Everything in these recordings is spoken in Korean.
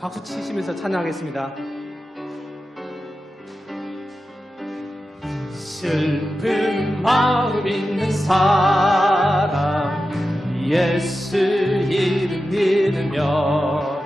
박수 치시면서 찬양하겠습니다. 슬픈 마음 있는 사람 예수 이름 믿으며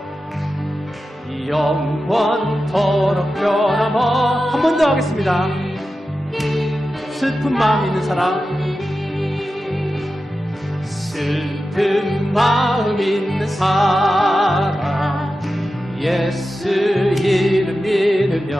영원토록 변함어 한 번 더 하겠습니다. 슬픈 마음 있는 사람 슬픈 마음 있는 사람 예수 이름 믿으며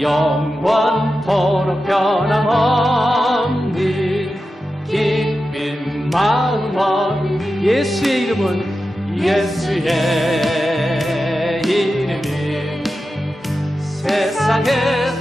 영원토록 변함없는 기쁜 마음 얻는 예수의 이름은 예수의 이름이 세상의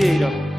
주의 이름.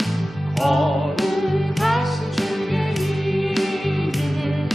거룩하신 주의 이름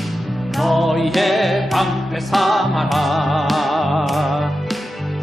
너희의 방패 삼아라.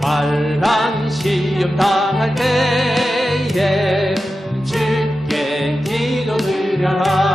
환란 시험 당할 때에 주께 기도 드려라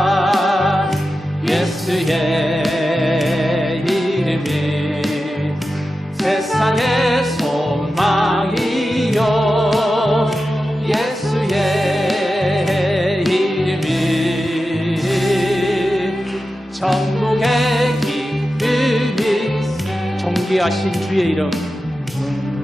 귀하신 주의 이름.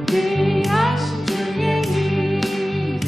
귀하신 주의 이름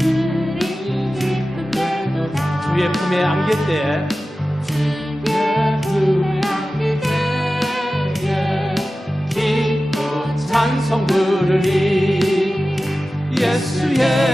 우리 기쁜 때도다 주의 품에 안길 때 주의 품에 안길 때에 기쁜 찬송 부르리 예수의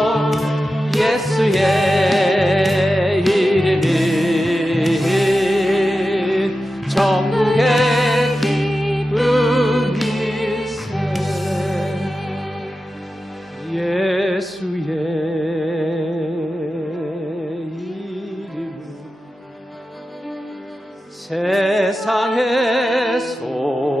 세상의 소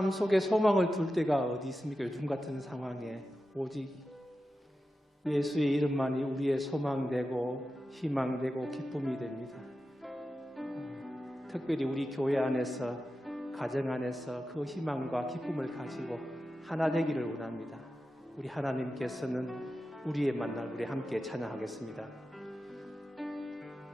삶 속에 소망을 둘 때가 어디 있습니까? 요즘 같은 상황에 오직 예수의 이름만이 우리의 소망되고 희망되고 기쁨이 됩니다. 특별히 우리 교회 안에서 가정 안에서 그 희망과 기쁨을 가지고 하나 되기를 원합니다. 우리 하나님께서는 우리의 만날 우리 함께 찬양하겠습니다.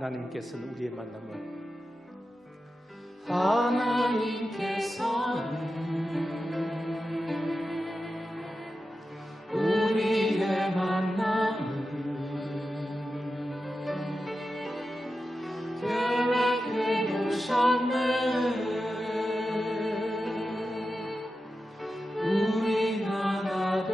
하나님께서는 우리의 만남을. 하나님께서는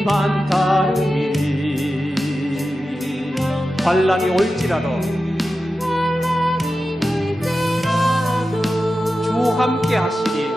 심한 다름이 환란이 올지라도 주 함께 하시니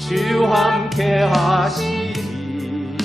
주 함께 하시니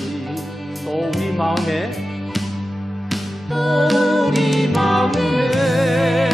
또 우리 마음에 또 우리 마음에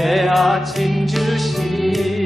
새 아침 주시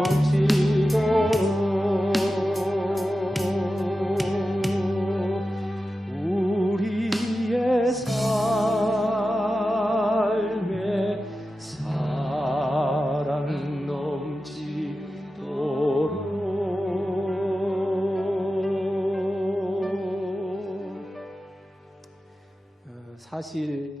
사실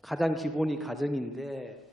가장 기본이 가정인데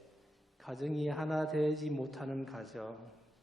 가정이 하나 되지 못하는 가정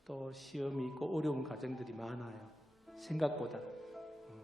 또 시험이 있고 어려운 가정들이 많아요. 생각보다 음,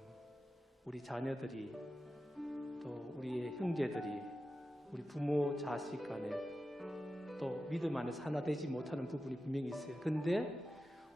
우리 자녀들이 또 우리의 형제들이 우리 부모 자식 간에 또 믿음 안에서 하나 되지 못하는 부분이 분명히 있어요. 근데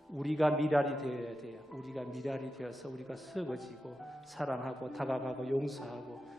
우리가 미랄이 되어야 돼요. 우리가 미랄이 되어서 우리가 서거지고 사랑하고 다가가고 용서하고 음,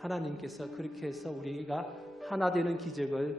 하나님께서 그렇게 해서 우리가 하나 되는 기적을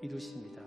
이루십니다.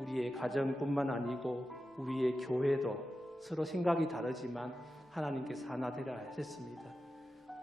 우리의 가정뿐만 아니고 우리의 교회도 서로 생각이 다르지만 하나님께서 하나 되라 하셨습니다.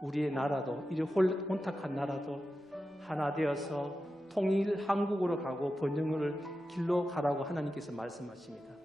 우리의 나라도 이 홀- 혼탁한 나라도 하나 되어서 통일 한국으로 가고 번영을 길로 가라고 하나님께서 말씀하십니다.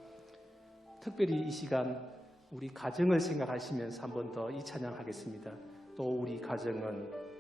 특별히 이 시간 우리 가정을 생각하시면서 한 번 더 이 찬양하겠습니다. 또 우리 가정은 또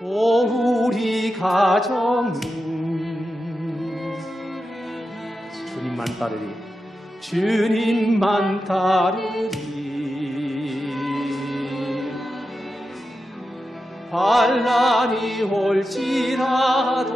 우리 가정은 주님만 따르리 주님만 따르리. 반란이 올지라도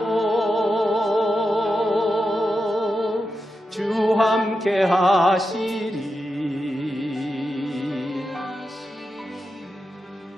주 함께 하시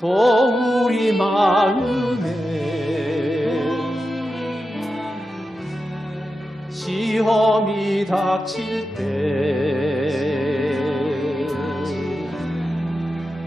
리또 우리 마음에 시험이 닥칠 때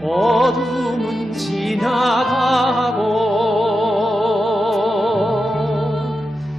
어둠은 지나가고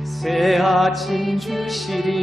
새 아침 주시리.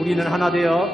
우리는 하나 되어.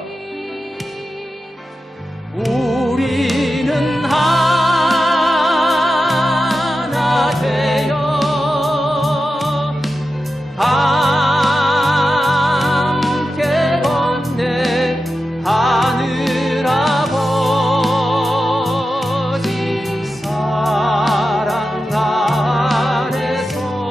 우리는 하나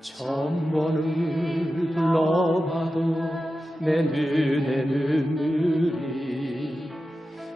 천번을 불러봐도 내 눈에 눈물이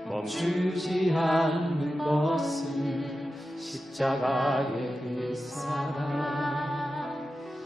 멈추지 않는 것은 십자가의 그 사랑.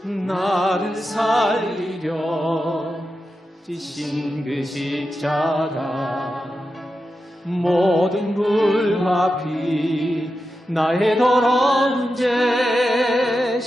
나를 살리려 지신 그 십자가 모든 물과 피 나의 더러운 죄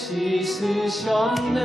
씻으셨네.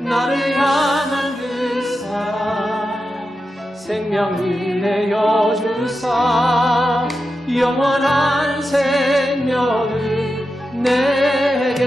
나를 향한 그 사랑 생명을 내어 주사 영원한 생명을 내게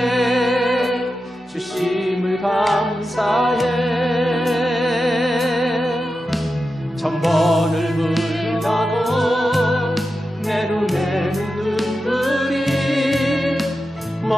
주심을 감사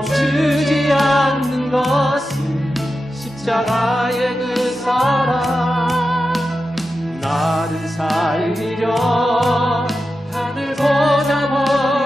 멈추지 않는 것은 십자가의 그 사랑. 나를 살리려 하늘 보자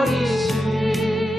버리신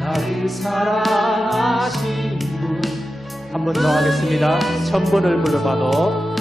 나를 사랑하신 분. 한 번 더 하겠습니다. 천번을 불러봐도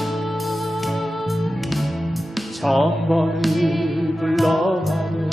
천번을 불러봐도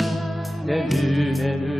내 눈에 눈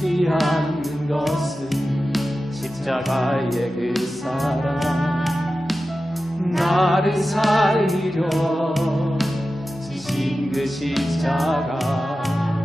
멈추지 않는 것은 십자가의 그 사랑. 나를 살리려 지신 그 십자가.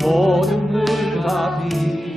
모든 물과 비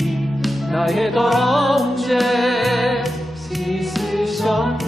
나의 더러운 죄 씻으셨네.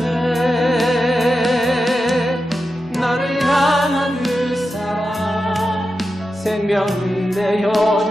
나를 향한 그 사랑. 생명 되어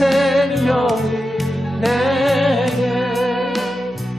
생명을 내게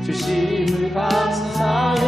주심을 감사해.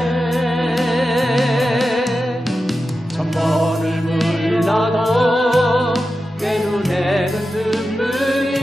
천번을 물러도 내 눈에는 눈물이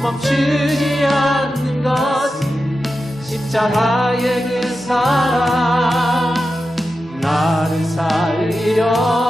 멈추지 않는 것은 십자가의 그 사랑. 나를 살리려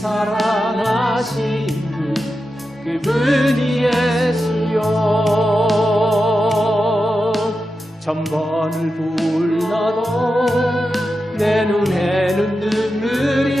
사랑하신 분 그분이 예수요 천번을 불러도 내 눈에는 눈물이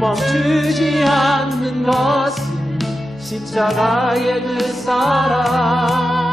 멈추지 않는 것은 십자가의 그 사랑.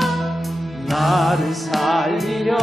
나를 살리려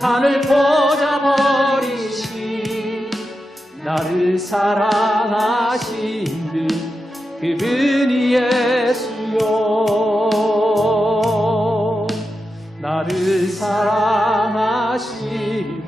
하늘 보자 버리시 나를 사랑하신 분 그분이 예수요. 나를 사랑하신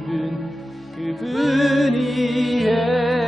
분 그분이 예수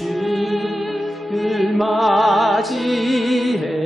주를 맞이해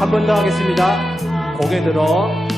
한 번 더 하겠습니다. 고개 들어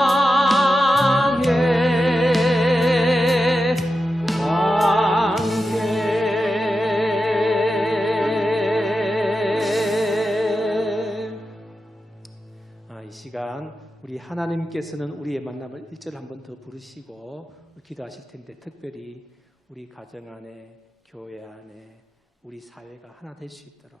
하나님께서는 우리의 만남을 1절 한 번 더 부르시고 기도하실 텐데 특별히 우리 가정 안에 교회 안에 우리 사회가 하나 될 수 있도록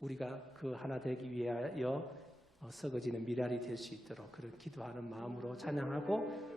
우리가 그 하나 되기 위하여 어, 썩어지는 미랄이 될 수 있도록 그런 기도하는 마음으로 찬양하고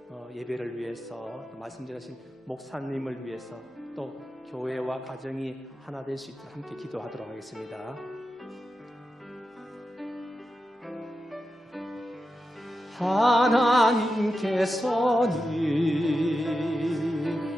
어, 예배를 위해서 또 말씀 전하신 목사님을 위해서 또 교회와 가정이 하나 될 수 있도록 함께 기도하도록 하겠습니다. 하나님께서는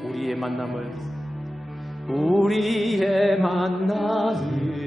우리의 만남을. 우리의 만남을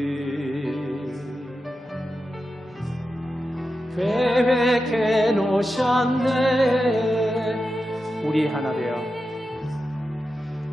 계획해 놓으셨네. 우리 하나 되어.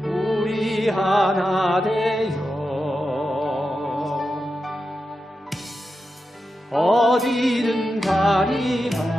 우리 하나 되어. 어디든 가리라.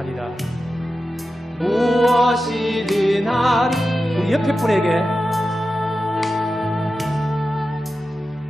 하리라. 무엇이든 하리. 우리 옆에 분에게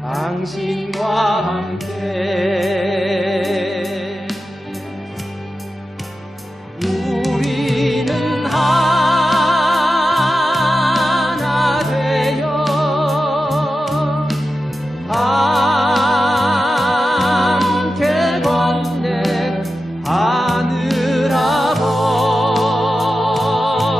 당신과 함께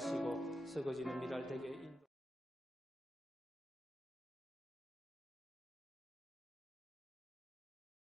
하시고 썩어지는 미랄 되게